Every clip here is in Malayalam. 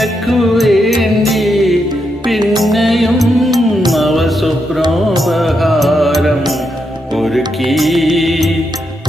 നിനക്കു വേണ്ടി പിന്നെയും നവസുപ്രോപഹാരം ഒരുക്കി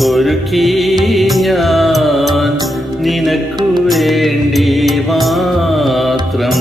ഒരുക്കി ഞാൻ നിനക്കു വേണ്ടി മാത്രം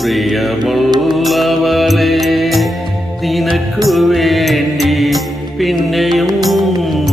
പ്രിയമുള്ളവളെ നിനക്കു വേണ്ടി പിന്നെയും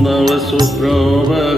നവസുപ്രോപകാരം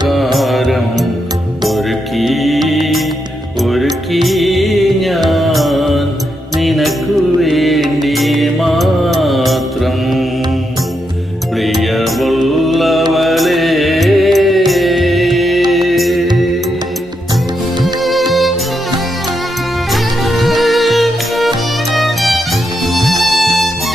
വേണ്ടി മാത്രം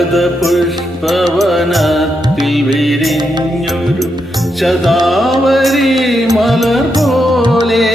ശാരദ പുഷ്പവനത്തിൽ വിരിഞ്ഞൊരു ശതാവരി മലർ പോലെ.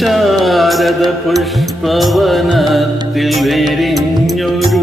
ശാരദ പുഷ്പവനത്തിൽ വിരിഞ്ഞൊരു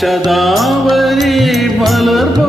ശതാവരി മലർ പോലെ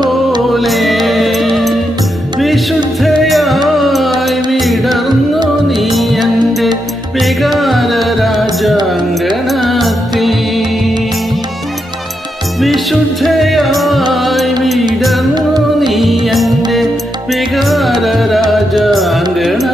വികാര രാജാങ്കണത്തിൽ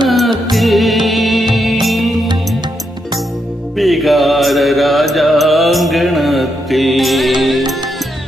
വികാര രാജാങ്കണത്തിൽ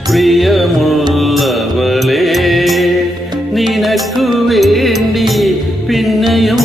പ്രിയമുള്ളവളെ നിനക്കു വേണ്ടി പിന്നെയും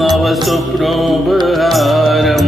നവസ്വപ്നോപഹാരം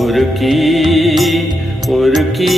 ഒരുക്കി ഒരുക്കി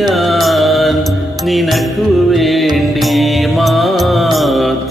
ഞാൻ നിനക്കു വേണ്ടി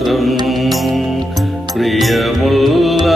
മാത്രം പ്രിയമുള്ളവളെ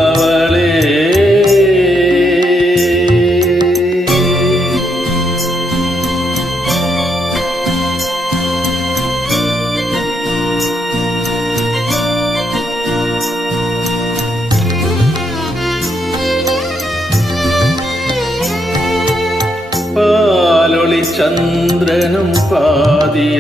ചന്ദ്രനും പാതിരക്കാറ്റും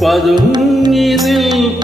പതുങ്ങി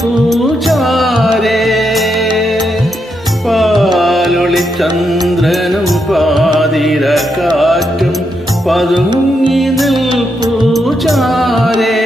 നിൽപ്പൂചാരേ പാലൊളി ചന്ദ്രനും പാതിരക്കാറ്റും പതുങ്ങി നിൽ ഹൃദയവും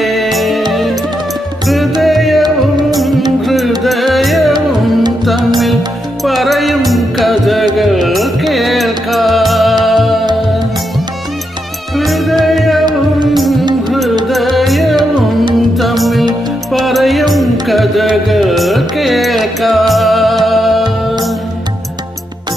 കഥകൾ കേൾക്ക.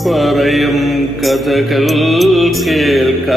പറയും കഥകൾ കേൾക്ക.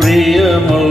പ്രിയമുള്ളവളെ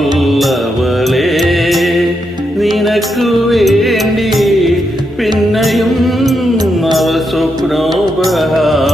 നിനക്കു വേണ്ടി പിന്നെയും നവസ്വപ്നോപഹാരം ഒരുക്കി